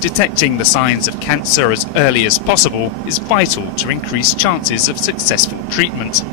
Detecting the signs of cancer as early as possible is vital to increase chances of successful treatment.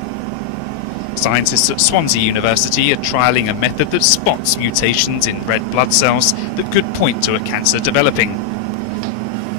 Scientists at Swansea University are trialling a method that spots mutations in red blood cells that could point to a cancer developing.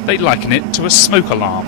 They liken it to a smoke alarm.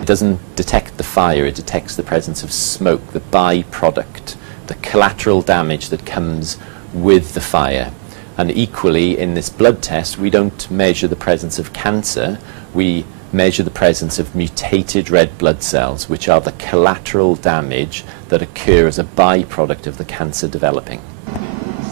It doesn't detect the fire, it detects the presence of smoke, the byproduct, the collateral damage that comes with the fire. And equally, in this blood test, we don't measure the presence of cancer, we measure the presence of mutated red blood cells, which are the collateral damage that occur as a byproduct of the cancer developing.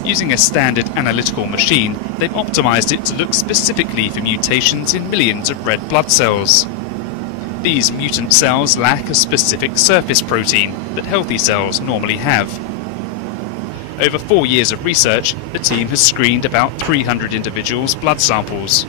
Using a standard analytical machine, they've optimized it to look specifically for mutations in millions of red blood cells. These mutant cells lack a specific surface protein that healthy cells normally have. Over four years of research, the team has screened about 300 individuals' blood samples.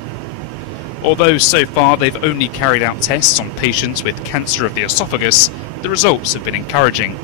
Although so far they've only carried out tests on patients with cancer of the esophagus, the results have been encouraging.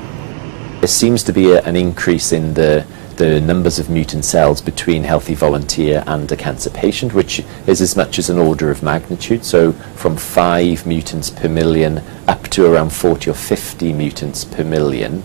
There seems to be a, an increase in the, the numbers of mutant cells between healthy volunteer and a cancer patient, which is as much as an order of magnitude. So from five mutants per million up to around 40 or 50 mutants per million.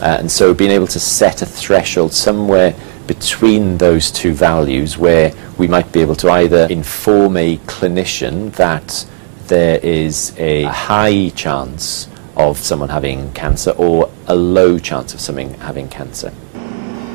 Uh, and so being able to set a threshold somewhere between those two values where we might be able to either inform a clinician that there is a high chance of someone having cancer or a low chance of someone having cancer.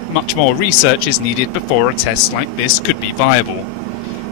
Much more research is needed before a test like this could be viable.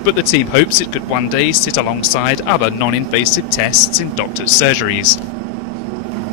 But the team hopes it could one day sit alongside other non-invasive tests in doctors' surgeries.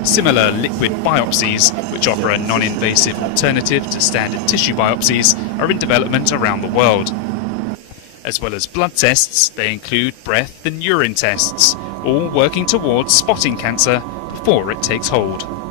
Similar liquid biopsies, which offer a non-invasive alternative to standard tissue biopsies, are in development around the world. As well as blood tests, they include breath and urine tests, all working towards spotting cancer before it takes hold.